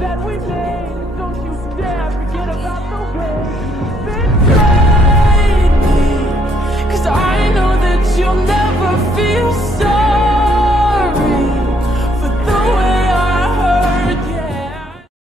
that we made.